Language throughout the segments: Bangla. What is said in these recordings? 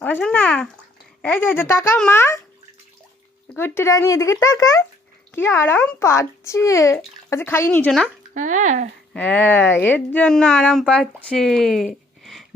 আসো না। এই যে এই যে টাকা মা। গুড্ডু রানী এদিকে টাকা কি আরাম পাচ্ছে। আচ্ছা খাইয়ে নিয়েছো না? হ্যাঁ। হ্যাঁ এর জন্য আরাম পাচ্ছে।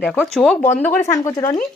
দেখো চোখ বন্ধ করে স্নান করছে রনি।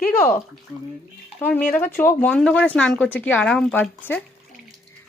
কি গো? তোমার মেয়ে দেখো চোখ বন্ধ করে স্নান করছে কি আরাম পাচ্ছে।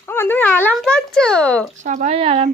ও তুমি আরাম পাচ্ছ? সবাই আরাম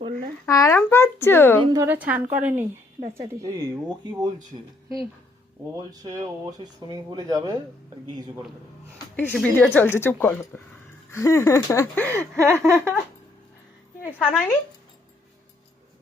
পড়লে। আরাম পাচ্ছ? দিন ধরে ছান করেনি বেচারি। ও কি বলছে? ও বলছে ও সেই সুইমিং পুলে যাবে আর কি কিছু করবে না। ভিডিও চলছে চুপ করো। স্নান? হয়নি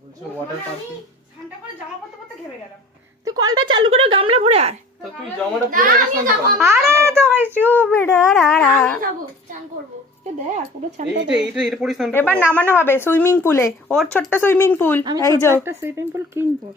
বলছে ওয়াটার পার্কে স্নানটা করে জামা পরতে পরতে ঘেমে গেলাম। তুই কলটা চালু করে গামলা ভরে আয়। তা তুই জামাটা পরে আরে তো চুপ এটা আরা এটা পরে স্নান এবার নামানো হবে সুইমিং পুলে ওর ছোট্ট সুইমিং পুল এই যে। একটা সুইমিং পুল কিনবো।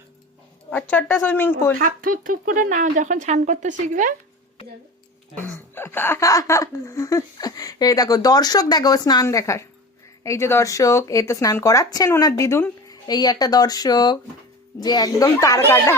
ওর ছোট্ট সুইমিং পুল থাক থুক থুক করে না যখন ছান করতে শিখবে। এই দেখো দর্শক দেখো স্নান দেখার। এই যে দর্শক এই তো স্নান করাচ্ছেন ওনার দিদুন। এই একটা দর্শক যে একদম তার কাটা।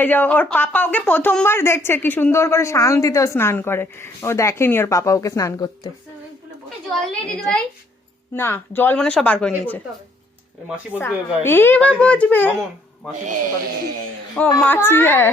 এই যে ওর পাপা ওকে প্রথমবার দেখছে কি সুন্দর করে শান্তিতেও স্নান করে। ও দেখেনি ওর পাপা ওকে স্নান করতে। জল নেই দিদি ভাই। না জল মনে সব বার করে নিয়েছে। এই মাসি বসবে গায়ে এই বা বুঝবে ও মাছি হ্যাঁ।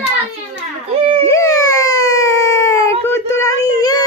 ইয়ে কুতুরানি ইয়ে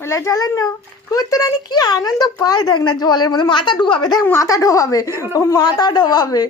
বলে জলের নো। কুতুরানি কি আনন্দ পায় দেখ না জলের মধ্যে। মাথা ডুবাবে দেখ মাথা ডোবাবে। ও মাথা ডোবাবে।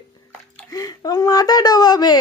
ও মাথা ডোবাবে।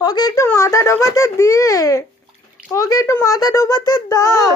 ওকে একটু মাথা ডোবাতে দিয়ে। ওকে একটু মাথা ডোবাতে দাও।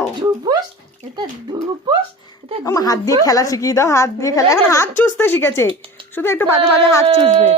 এটা আমার হাত দিয়ে খেলা শিখিয়ে দাও হাত দিয়ে খেলা। এখন হাত চুষতে শিখেছে। শুধু একটু বাদে বাদে হাত চুষবে।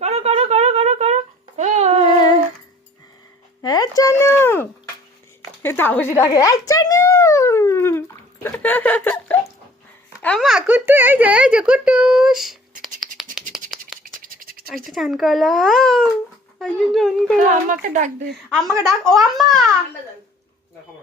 করো করো করো করো করো। হ্যাঁ চানু। এ তাপসী ডাকে এই চানু। আমা কুট্টু এই যে এই যে কুট্টুস একটু চান আমাকে ডাক দে। আম্মাকে ডাক ও আম্মা।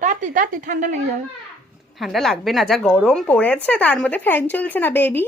তাতি তাতি ঠান্ডা লেগে যাবে। ঠান্ডা লাগবে না যা গরম পড়েছে তার মধ্যে ফ্যান চলছে না বেবি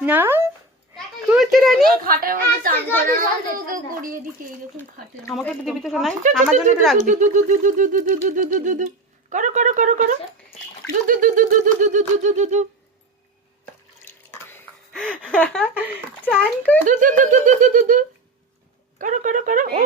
না করে আমাকে একটু দিবি তো শোনাই আমার জন্য একটু রাখবি করো করো করো করো দু দু দু দু দু দু দু দু দু দু দু চান কর দু দু দু দু দু দু দু দু করো করো করো ও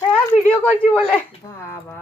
হ্যাঁ ভিডিও করছি বলে বাবা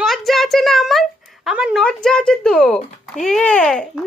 নজ্জা আছে না আমার? আমার নজ্জা আছে তো। এ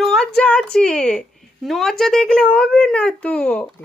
নজ্জা আছে। নজ্জা দেখলে হবে না তো।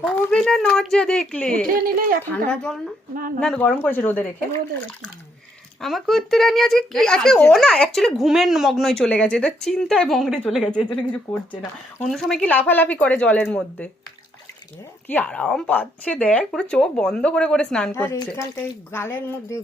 হবে না নজ্জা দেখলে। ঠান্ডা জল না? গরম করেছে রোদে রেখে। আমার কুত্তুরানি আজকে কি? আজকে ও না অ্যাকচুয়ালি ঘুমের মগ্নই চলে গেছে। এটা চিন্তায় মগ্নে চলে গেছে। এর জন্য কিছু করছে না। অন্য সময় কি লাফালাফি করে জলের মধ্যে? কি আরাম পাচ্ছে দেখ পুরো চোখ বন্ধ করে করে স্নান করছে। গালের মধ্যে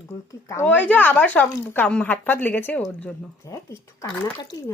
ওই যে আবার সব কাম- হাত ফাত লেগেছে ওর জন্য। দেখ একটু কান্নাকাটি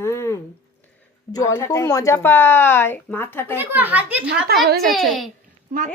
জল খুব মজা পায়। মাথাটা হাত দিয়ে থাপড়াচ্ছে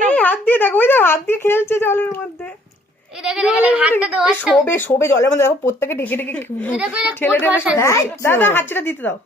এই হাত দিয়ে দেখো ওই যে হাত দিয়ে খেলছে জলের মধ্যে। এই দেখে দেখে দেখে হাতটা দেওয়া এই শোবে শোবে জলের মধ্যে। দেখো প্রত্যেকে ঢেকে ঢেকে ঠেলে ঠেলে দাদা হাতটা দিতে দাও।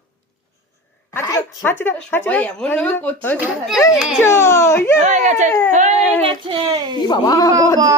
বাবা।